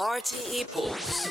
RTE Pulse.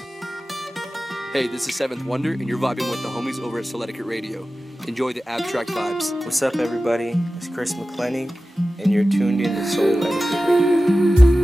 Hey, this is Seventh Wonder, and you're vibing with the homies over at Souletiquette Radio. Enjoy the abstract vibes. What's up, everybody? It's Chris McClenny, and you're tuned in to Soul Radio.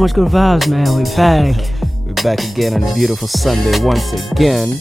much good vibes, man. We back. We're back again on a beautiful Sunday once again.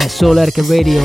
At Souletiquette Radio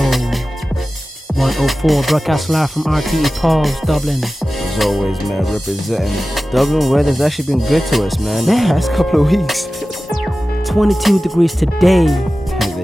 104, broadcast live from RTE Pulse Dublin. As always, man, representing Dublin weather's actually been good to us, man. The last past couple of weeks. 22 degrees today.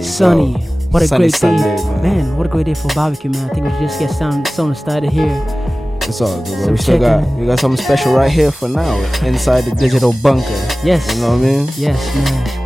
Sunny. Go. What a Sunny great Sunday, day. Man. man. what a great day for barbecue, man. I think we just get some, sun started here. It's all good, bro. We still got we got something special right here for now inside the digital bunker. Yes. You know what I mean? Yes, man.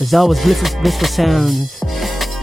It's always blissful, blissful sounds,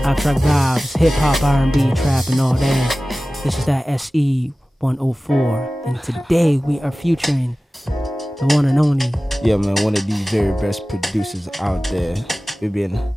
abstract vibes, hip hop, R and B, trap, and all that. This is that SE 104, and today we are featuring the one and only. Yeah, man, one of the very best producers out there. We've been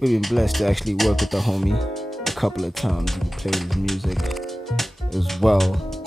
we've been blessed to actually work with the homie a couple of times We've played his music as well.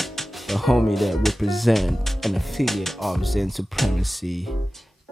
The homie that represent an affiliate of Zen Supremacy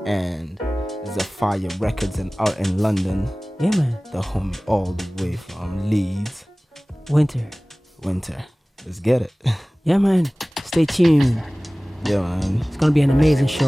and Zephyr Records and out in London. Yeah, man. The homie all the way from Leeds. Winter. Winter. Let's get it. Yeah, man. Stay tuned. Yeah, man. It's gonna be an amazing show.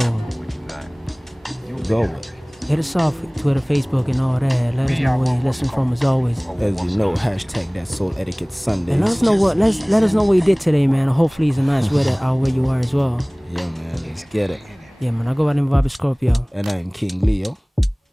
Go with. Hit us off Twitter, Facebook, and all that. Let us know where you listen from as always. As you know, hashtag that Souletiquette Sunday. And let us know what let's let us know what you did today, man. Hopefully it's a nice weather out where you are as well. Yeah, man. Let's get it. Yeah, man. I go by the name of Bobby Scorpio. And I am King Leo.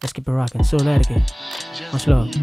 Let's keep it rocking. Souletiquette. Much love.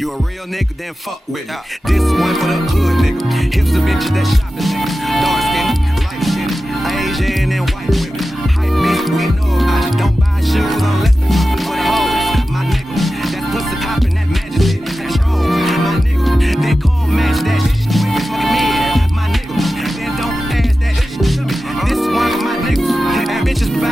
You, a real nigga, then fuck with me. This one for the hood, nigga. Hips the bitches that shopping, nigga. Dark skin, light skin, Asian and white women. Hype bitch, we know about you. Don't buy shoes unless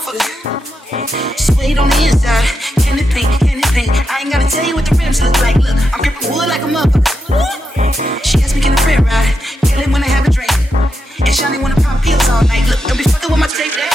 motherfucker. On the inside, candy pink, candy pink. I ain't gotta tell you what the rims look like. Look, I'm gripping wood like a motherfucker. She asked me, can I friend ride? Kill it when I have a drink. And Shawnee wanna pop pills all night. Look, don't be fucking with my tape there.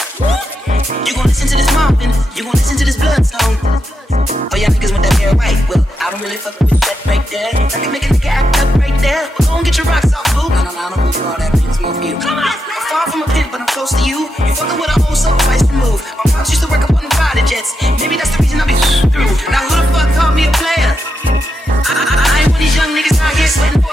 You gon' listen to this Marvin, you gon' listen to this blood song. Oh, y'all niggas want that hair white. Well, I don't really fuck with that right there.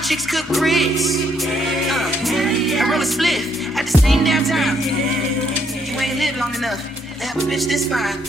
My chicks cook grits. Uh, I roll a split at the same damn time. You ain't lived long enough to have a bitch this fine.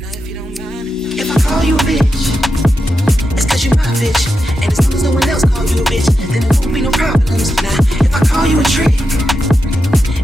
Now if you don't mind, if I call you a bitch, it's cause you're my bitch. And as long as no one else call you a bitch, then there won't be no problems. Now if I call you a trick,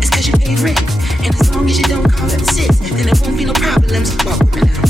it's cause you paid rent. And as long as you don't call it a six, then there won't be no problems. Walk with me now.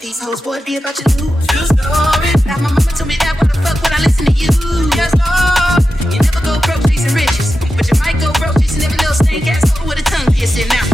these hoes, boy, be about your news. You sorry. Now my mama told me that, why the fuck would I listen to you? Yes, Lord. You never go broke chasing riches, but you might go broke chasing every little stank asshole with a tongue piercing now.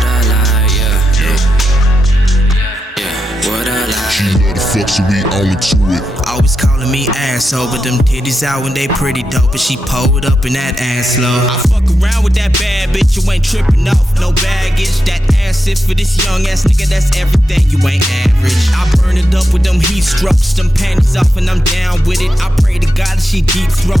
Out when they pretty dope, and she pulled up in that ass slow. I fuck around with that bad bitch, you ain't tripping off, no baggage. That ass is for this young ass nigga, that's everything, you ain't average. I burn it up with them heat strokes, them panties off, and I'm down with it. I pray to God that she deep throat,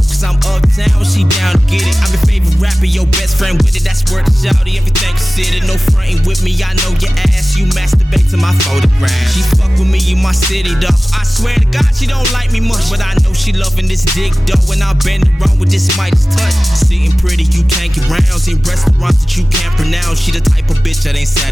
dick, though. When I bend around with this Midas touch, sitting pretty, you tanking rounds in restaurants that you can't pronounce. She the type of bitch that ain't satisfied.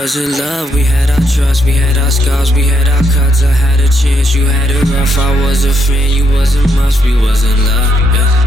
Was in love, we had our trust, we had our scars, we had our cuts. I had a chance, you had it rough. I was a fan, you wasn't much. we was in love, yeah.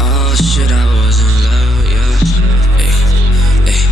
Oh shit, I was in love, yeah. Hey, hey.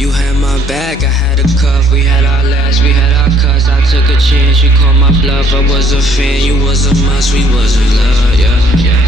You had my back, I had a cuff, we had our last, we had our cuts. I took a chance, you called my bluff. I was a fan, you was a must, we was in love, yeah. yeah.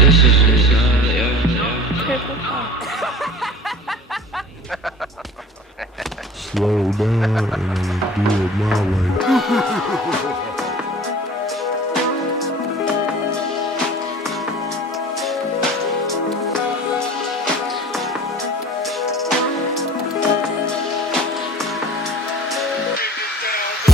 This is this love, yeah. Slow down and I'ma do it my way.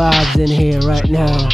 vibes in here right now.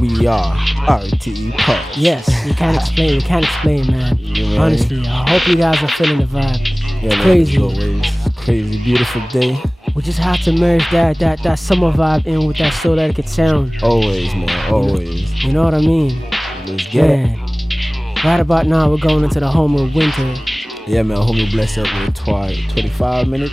We are RTE Pop. Yes, we can't explain. We can't explain, man. man. Honestly, I hope you guys are feeling the vibe. Yeah, man, Crazy. always, crazy, beautiful day. We just have to merge that that that summer vibe in with that Souletiquette sound. Always, man, always. You know what I mean? Let's get it. Right about now, we're going into the home of WNTR. Yeah, man, homie, bless up with twi- 25 minutes.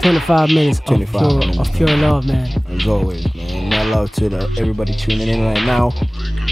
25 minutes 25 of pure, minutes. of pure love, man. As always, man. My love to the, everybody tuning in right now.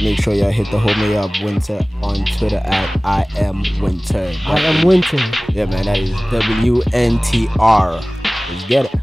Make sure y'all hit the homie up WNTR on Twitter at I am WNTR. I am WNTR. Yeah, man, that is W N T R. Let's get it.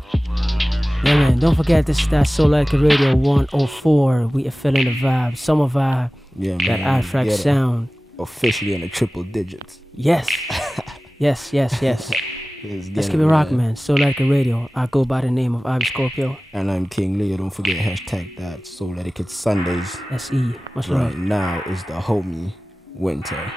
Yeah, man. Don't forget this is that Souletiquette Radio 104. We are feeling the vibe, summer vibe. Yeah, man. That get it. sound. Officially in the triple digits. Yes. yes, yes, yes. Let's, keep it rocking, man. Souletiquette Radio. I go by the name of Abi Scorpio. And I'm King Leo. Don't forget hashtag that Souletiquette Sundays. SE. Much right love. now is the homie WNTR.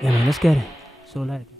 Yeah, man. Let's get it. Souletiquette.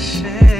That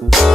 Bye.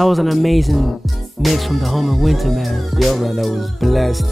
That was an amazing mix from the home in WNTR, man. Yo, man, I was blessed.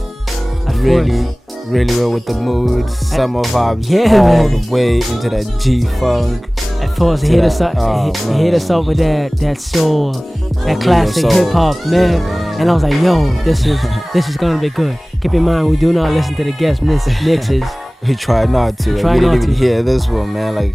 At really, really well with the mood. Summer vibes Yeah, all man. the way into that G funk. At first, hit us up, oh, he hit us up with that that soul, that real classic hip hop, man. And I was like, yo, this is this is gonna be good. Keep in mind, we do not listen to the guest mix- mixes. He tried not to. Like, Try we didn't not even to. hear this one, man. Like,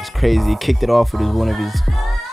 it's crazy. He kicked it off with his, one of his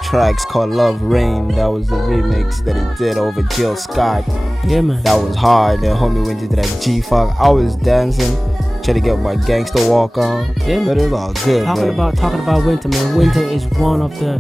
tracks called Love Rain. That was the remix that he did over Jill Scott. Yeah, man. That was hard. Then homie went into that G Funk. I was dancing, trying to get my gangster walk on. Yeah, man. But it was all good, Talking man. about talking about WNTR, man. WNTR is one of the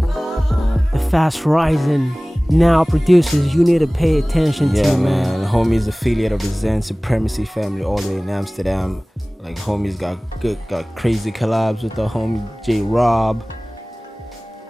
the fast rising now producers you need to pay attention Yeah, to, man. man. Homie's affiliate of the Zen Supremacy family all the way in Amsterdam. Like homie's got good, got crazy collabs with the homie J Rob.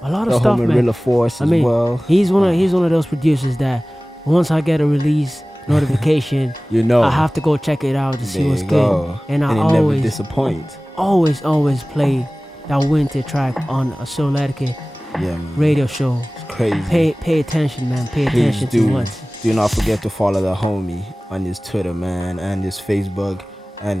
A lot the of stuff, homie man. Force I as mean, well. he's one of he's one of those producers that once I get a release notification, You know. I have to go check it out to see what's good. go. And I And he never always disappoint. Always, always play that WNTR track on a Souletiquette Yeah, man. radio show. It's crazy. Pay pay attention, man. Pay Please attention do, to what. do not forget to follow the homie on his Twitter, man, and his Facebook and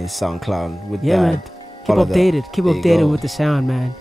his SoundCloud. With Yeah, that, man. Keep updated. Keep updated with the sound, man.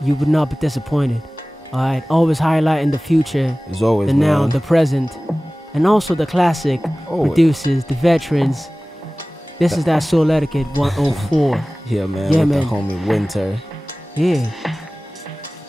You would not be disappointed. All right. Always highlighting the future, As always, the now, man. the present, and also the classic Always. producers, the veterans. This is that Souletiquette 104. Yeah, man. Yeah, with man. the homie WNTR. Yeah.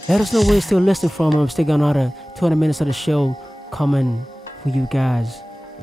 Let us know where you're still listening from. I'm still got another 20 minutes of the show coming for you guys.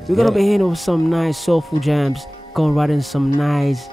We're gonna be it. hitting over some nice soulful jams, going right in some nice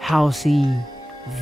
housey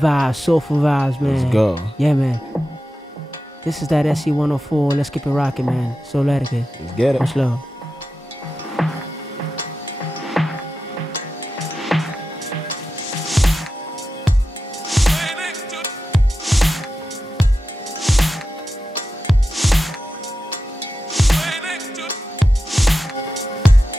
vibes, soulful vibes, man. Let's go. Yeah, man. This is that SC 104. Let's keep it rocking, man. So let it Etiquette. Let's get it. Much love.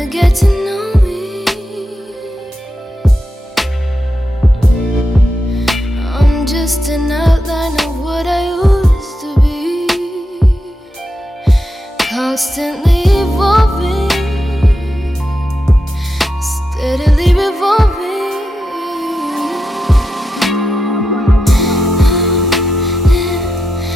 wanna get to know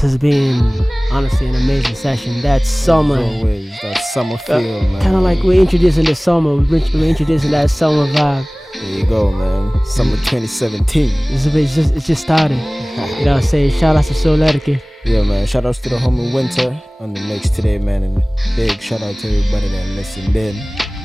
this has been honestly an amazing session. That summer. Always that summer uh, feel, man. Kind of like we're introducing the summer, we're introducing that summer vibe. There you go, man. Summer 2017. It's, a bit- it's just, it's just started. You know what I'm saying? Shout out to Souletiquette. Yeah, man. Shout outs to the homie WNTR on the mix today, man. And big shout out to everybody that listened in.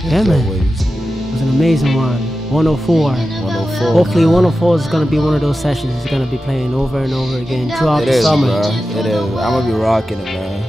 Yeah, man. always. It was an amazing one. 104. 104. Hopefully, 104 is going to be one of those sessions It's going to be playing over and over again throughout It the is, summer. bro. It is. I'm gonna be rocking it, man.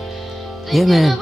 Yeah, man.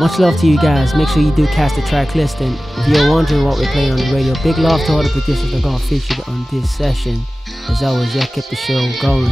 Much love to you guys. Make sure you do cast the track list. And if you're wondering what we're playing on the radio, big love to all the producers that got featured on this session. As always, y'all kept the show going.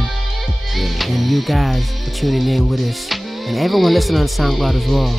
And you guys for tuning in with us. And everyone listening on SoundCloud as well.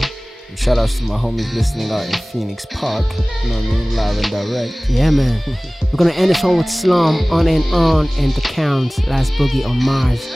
Shout outs to my homies listening out in Phoenix Park. You know what I mean? Live and direct. Yeah, man. We're gonna end this one with Slum on and on and the Counts Last Boogie on Mars.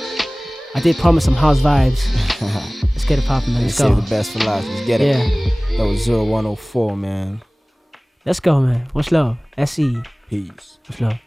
I did promise some house vibes. Let's get it popping, man. Let's go. the best for last. Let's get it. Yeah. That was 0104, man. Let's go, man. What's love. SE. Peace. Much love.